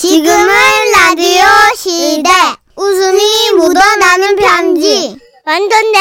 지금은 라디오 시대. 웃음이 묻어나는 편지. 완전 내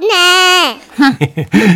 스타일이네.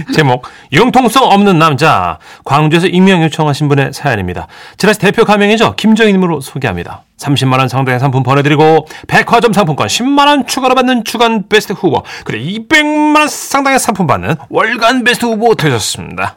제목 융통성 없는 남자 광주에서 익명 요청하신 분의 사연입니다. 지라시 대표 가명이죠. 김정희님으로 소개합니다. 30만 원 상당의 상품 보내드리고 백화점 상품권 10만 원 추가로 받는 주간 베스트 후보 그리고 200만 원 상당의 상품 받는 월간 베스트 후보 되셨습니다.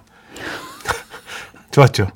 좋았죠?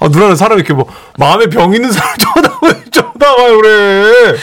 아, 누나는 사람이 이렇게 뭐 마음에 병 있는 사람 쳐다봐요, 쳐다봐요 그래.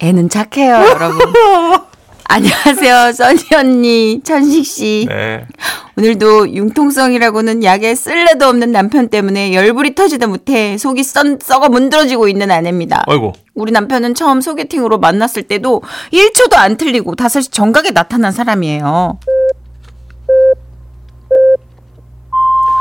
애는 착해요, 여러분. 안녕하세요, 써니 언니, 천식 씨. 네. 오늘도 융통성이라고는 약에 쓸래도 없는 남편 때문에 열불이 터지다 못해 속이 썬, 썩어 문드러지고 있는 아내입니다. 아이고. 우리 남편은 처음 소개팅으로 만났을 때도 1초도 안 틀리고 다섯이 정각에 나타난 사람이에요.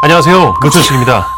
안녕하세요. 문천식입니다.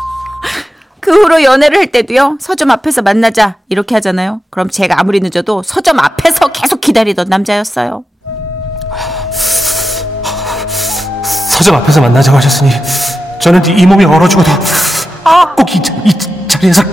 그 후로 연애를 할 때도요, 서점 앞에서 만나자, 이렇게 하잖아요. 그럼 제가 아무리 늦어도 서점 앞에서 계속 기다리던 남자였어요. 서점 앞에서 만나자고 하셨으니 저는 이 몸이 얼어 죽어도 꼭이 자리에서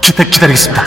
기다, 기다 리겠습니다.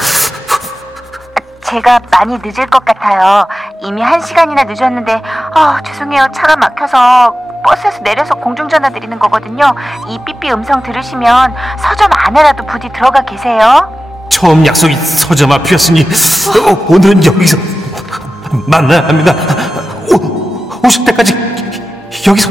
제가 많이 늦을 것 같아요. 이미 한 시간이나 늦었는데, 아, 죄송해요. 차가 막혀서 버스에서 내려서 공중전화 드리는 거거든요. 이 삐삐 음성 들으시면 서점 안에라도 부디 들어가 계세요. 처음 약속이 서점 앞이었으니 어, 오늘은 여기서 만나야 합니다. 오, 50대까지 여기서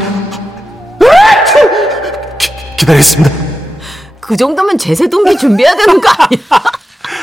기, 기다리겠습니다. 그 정도면 제세 동기 준비해야 되는 거 아니야?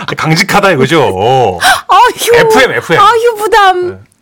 강직하다 이거죠. 아휴. FM, FM. 아휴, 부담. 아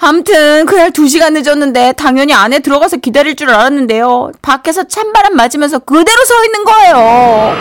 무튼 그날 두 시간 늦었는데 당연히 안에 들어가서 기다릴 줄 알았는데요. 밖에서 찬바람 맞으면서 그대로 서 있는 거예요.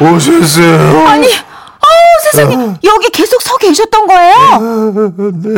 오셨어요. 아니, 아우 세상에 여기 계속 서 계셨던 거예요.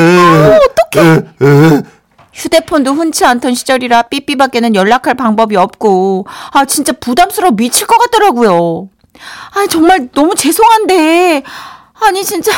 아, 어떡해. 휴대폰도 흔치 않던 시절이라 삐삐밖에는 연락할 방법이 없고 아 진짜 부담스러워 미칠 것 같더라고요. 아 정말 너무 죄송한데 아니 진짜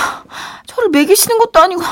저를 먹이시는 것도 아니고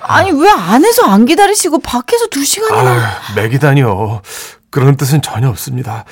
아니 왜 안에서 안 기다리시고 밖에서 두 시간이나 아, 맥이다니요. 그런 뜻은 전혀 없습니다.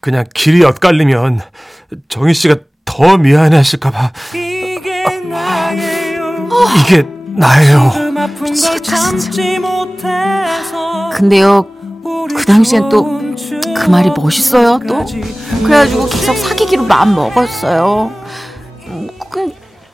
그냥 길이 엇갈리면 정희 씨가 더 미안해하실까봐 이게 나예요. 근데요 그 당시엔 또 그 말이 멋있어요 또 그래가지고 계속 사귀기로 마음 먹었어요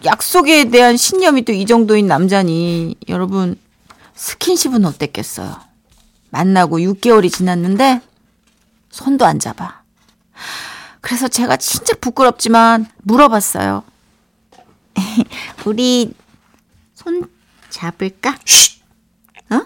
약속에 대한 신념이 또 이 정도인 남자니 여러분 스킨십은 어땠겠어요 만나고 6개월이 지났는데 손도 안 잡아 그래서 제가 진짜 부끄럽지만 물어봤어요 우리 손 잡을까? 어?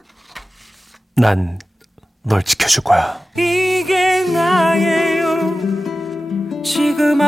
난 널 지켜줄 거야. 이게 지금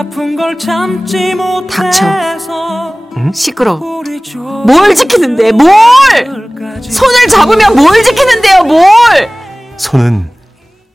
아픈 걸 참지 못해서 시끄러. 우리 좀뭘 지키는데? 뭘? 손을 잡으면 뭘 지키는데요? 뭘? 손은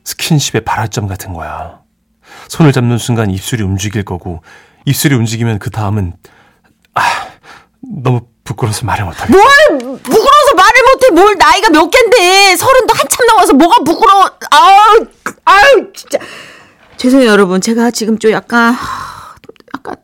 스킨십의 발화점 같은 거야. 손을 잡는 순간 입술이 움직일 거고 입술이 움직이면 그 다음은 아 너무 부끄러워서 말을 못하겠어. 뭘 부끄러워서 말을 못해? 뭘 나이가 몇 갠데? 서른도 한참 넘어서 뭐가 부끄러워? 아우 아우 진짜 죄송해요 여러분 제가 지금 좀 약간 약간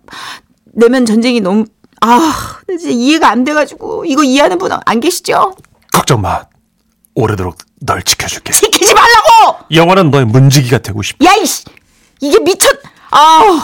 내면 전쟁이 너무 아 진짜 이해가 안 돼가지고 이거 이해하는 분 안 계시죠? 걱정 마. 오래도록 널 지켜줄게. 지키지 말라고 영원한 너의 문지기가 되고 싶어. 야 이씨 이게 미쳤 아우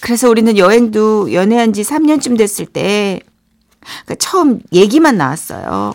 그래서 우리는 여행도 연애한 지 3년쯤 됐을 때그 처음 얘기만 나왔어요.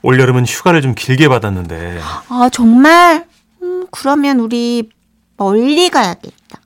올여름은 휴가를 좀 길게 받았는데 아, 정말? 음, 그러면 우리 멀리 가야겠다.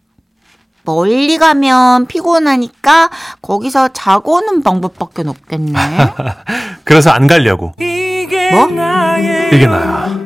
멀리 가면 피곤하니까 거기서 자고 오는 방법밖에 없겠네. 그래서 안 가려고. 이게 뭐? 나예요 이게 나야.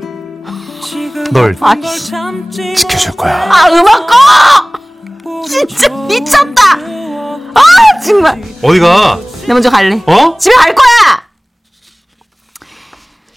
널 참지 지켜줄 거야. 아, 음악 꺼! 진짜 미쳤다! 아, 정말. 어디 가? 내 먼저 갈래. 어? 집에 갈 거야!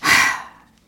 하,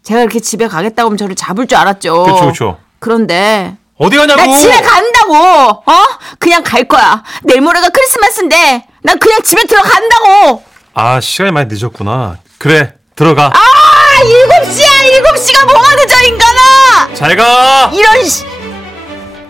제가 이렇게 집에 가겠다고 하면 저를 잡을 줄 알았죠. 그쵸 그쵸. 그런데 어디 가냐고? 나 집에 간다고. 어? 그냥 갈 거야. 내일 모레가 크리스마스인데 난 그냥 집에 들어간다고. 아 시간이 많이 늦었구나. 그래 들어가. 아, 일곱 시야 일곱 시가 뭐가 늦어 인간아 잘 가. 이런 씨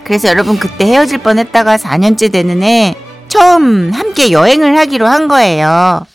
그래서 여러분 그때 헤어질 뻔했다가 4년째 되는 애 처음 함께 여행을 하기로 한 거예요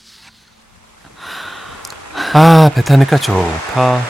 아, 배 타니까 좋다.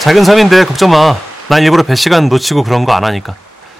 작은 섬인데 걱정 마. 난 일부러 배 시간 놓치고 그런 거 안 하니까.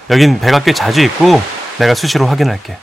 여긴 배가 꽤 자주 있고 내가 수시로 확인할게.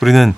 우리는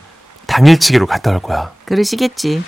당일치기로 갔다 올 거야. 그러시겠지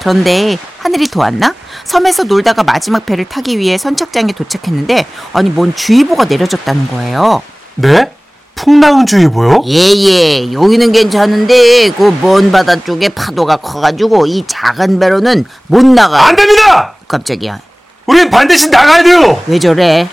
그런데 하늘이 도왔나? 섬에서 놀다가 마지막 배를 타기 위해 선착장에 도착했는데 아니 뭔 주의보가 내려졌다는 거예요 네? 풍랑 주의보요? 예예 여기는 괜찮은데 그 먼 바다 쪽에 파도가 커가지고 이 작은 배로는 못 나가 안 됩니다! 깜짝이야 우린 반드시 나가야 돼요! 왜 저래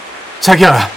자기야,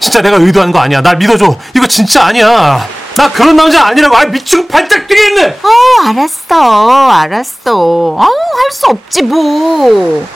진짜 내가 의도한 거 아니야. 날 믿어줘. 이거 진짜 아니야. 나 그런 남자 아니라고. 아, 미치고 발작 뛰겠네! 어 알았어 알았어 아할 수 없지 뭐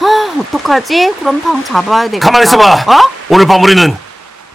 아, 어떡하지? 그럼 방 잡아야 되겠다. 가만히 있어봐. 어? 오늘 밤 우리는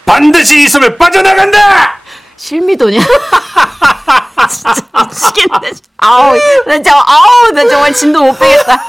반드시 이 섬을 빠져나간다! 실미도냐? 진짜 미치겠네. 아우, 나 진짜, 아우, 나 정말 진도 못 빼겠다.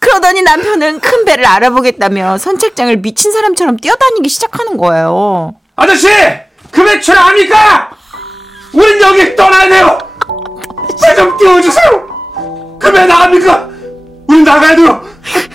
그러더니 남편은 큰 배를 알아보겠다며 선착장을 미친 사람처럼 뛰어다니기 시작하는 거예요. 아저씨! 그 배출 압니까? 우린 여기 떠나야 돼요! 배좀 띄워주세요! 그배 나갑니까? 우린 나가야 돼요!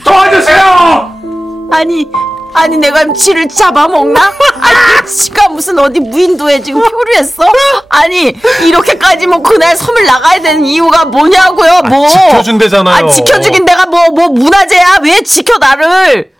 도와주세요! 아니, 아니 내가 쥐를 잡아먹나? 아니 지가 무슨 어디 무인도에 지금 표류했어? 아니 이렇게까지 뭐 그날 섬을 나가야 되는 이유가 뭐냐고요? 뭐 지켜준대잖아요. 아 지켜주긴 내가 뭐뭐 문화재야? 왜 지켜 나를?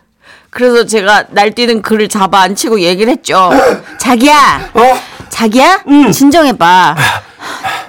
그래서 제가 날뛰는 그를 잡아 앉히고 얘기를 했죠. 자기야, 어? 자기야, 진정해봐.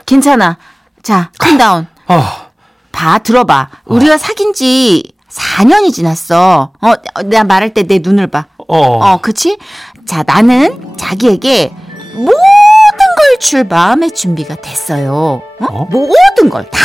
괜찮아. 자, calm down. 아, 봐, 들어봐. 우리가 사귄 지 4년이 지났어. 어, 내가 말할 때 내 눈을 봐. 어. 어, 그치? 자, 나는 자기에게 모든 걸 줄 마음의 준비가 됐어요. 어? 어? 모든 걸 다.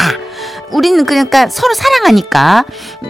우리는 그러니까 서로 사랑하니까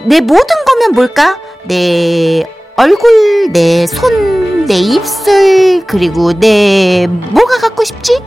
내 모든 거면 뭘까? 내 얼굴, 내 손, 내 입술, 그리고 내 뭐가 갖고 싶지?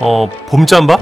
어, 봄잠바?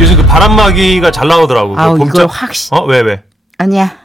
요즘 그 바람막이가 잘 나오더라고. 그 아우, 봄잠- 이걸 확 씨- 어, 왜, 왜? 아니야.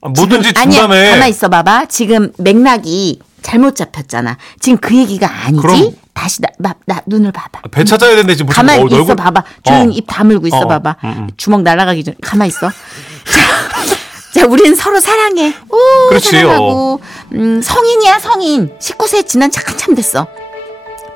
아, 뭐든지 아니야, 준다며. 가만 있어 봐봐. 지금 맥락이 잘못 잡혔잖아. 지금 그 얘기가 아니지? 그럼- 다시 나, 나, 나 눈을 봐봐. 배 찾아야 되는데 지금 무슨 가만 어, 있어 봐봐. 조용히 어. 입 다물고 있어 어, 봐봐. 음, 음. 주먹 날아가기 전에 가만 있어. 자, 자, 우리는 서로 사랑해. 오, 그렇지요. 사랑하고. 음, 성인이야, 성인. 19세 지난 지 한참 됐어.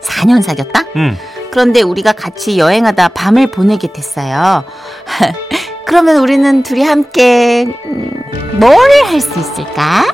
4년 사귀었다? 음. 그런데 우리가 같이 여행하다 밤을 보내게 됐어요. 그러면 우리는 둘이 함께 음, 뭘할수 있을까?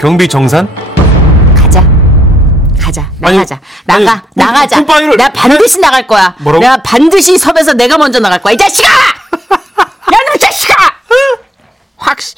경비 정산? 가자. 가자. 아니, 나가자. 나가. 아니, 꿈- 나가자. 꿈바위를- 내가 반드시 나갈 거야. 뭐라고? 내가 반드시 섭에서 내가 먼저 나갈 거야. 이 자식아! 야, 너 자식아! 확. 씨.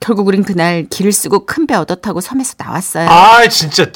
결국 우린 그날 길을 쓰고 큰 배 얻어 타고 섬에서 나왔어요. 아, 진짜.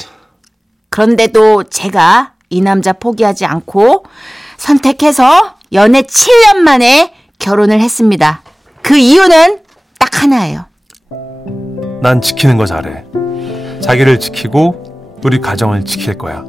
그런데도 제가 이 남자 포기하지 않고 선택해서 연애 7년 만에 결혼을 했습니다. 그 이유는 딱 하나예요. 난 지키는 거 잘해. 자기를 지키고 우리 가정을 지킬 거야.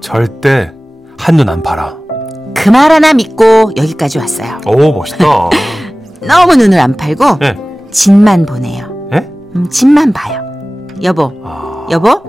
절대 한눈 안 팔아. 그 말 하나 믿고 여기까지 왔어요. 오, 멋있다. 너무 눈을 안 팔고 예. 진만 보내요. 예? 음, 진만 봐요. 여보, 아. 여보?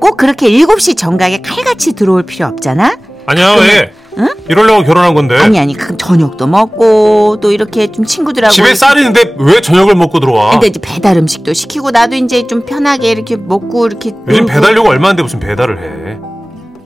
꼭 그렇게 7시 정각에 칼같이 들어올 필요 없잖아? 아니야, 왜? 응? 이러려고 결혼한 건데. 아니, 아니, 그 저녁도 먹고 또 이렇게 좀 친구들하고. 집에 쌀이 있는데 왜 저녁을 먹고 들어와? 근데 이제 배달 음식도 시키고 나도 이제 좀 편하게 이렇게 먹고 이렇게 요즘 놀고. 배달료가 얼마인데 무슨 배달을 해?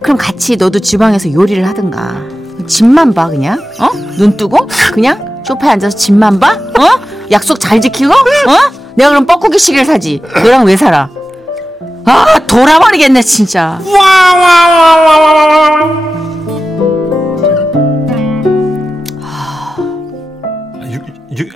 그럼 같이 너도 주방에서 요리를 하든가 집만 봐 그냥 어? 눈 뜨고 그냥 소파에 앉아서 집만 봐? 어? 약속 잘 지키고? 어? 내가 그럼 뻐꾸기 시계를 사지 너랑 왜 살아? 아 돌아버리겠네 진짜 유,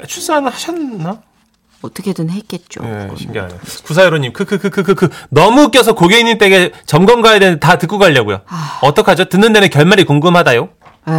출산하셨나? 어떻게든 했겠죠 예, 신기하네. 구사여로님, 크크크크크크. 너무 웃겨서 고객님 댁에 점검 가야 되는데 다 듣고 가려고요. 어떡하죠? 듣는 데는 결말이 궁금하다요? 에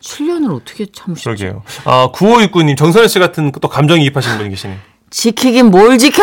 7년을 어떻게 참으시지 그러게요. 아, 9569님, 정선혜 씨 같은 또 감정이입하시는 분이 계시네. 지키긴 뭘 지켜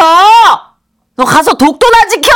너 가서 독도나 지켜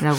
라고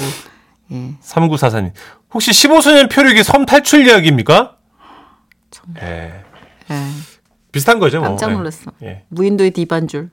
예 3944님, 혹시 15소년 표류기 섬 탈출 이야기입니까? 예. 예. 비슷한 거죠, 뭐. 깜짝 예. 놀랐어. 예. 무인도의 디반줄.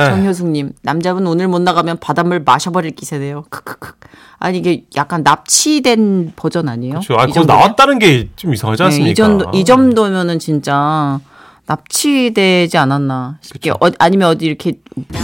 예. 정효숙님, 남자분 오늘 못 나가면 바닷물 마셔버릴 기세네요. 크크크. 아니 이게 약간 납치된 버전 아니에요? 그렇죠. 아, 이 그거? 나왔다는 게 좀 이상하지 네, 않습니까? 이 정도 이 정도면은 진짜 납치되지 않았나 싶게 어, 아니면 어디 이렇게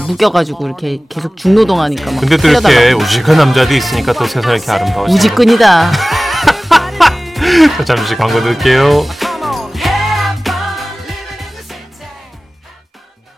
묶여가지고 이렇게 계속 중노동하니까 막 근데 또. 이렇게 우직한 남자도 있으니까 또 세상이 이렇게 아름다워. 우직근이다. 잠시 광고 넣을게요.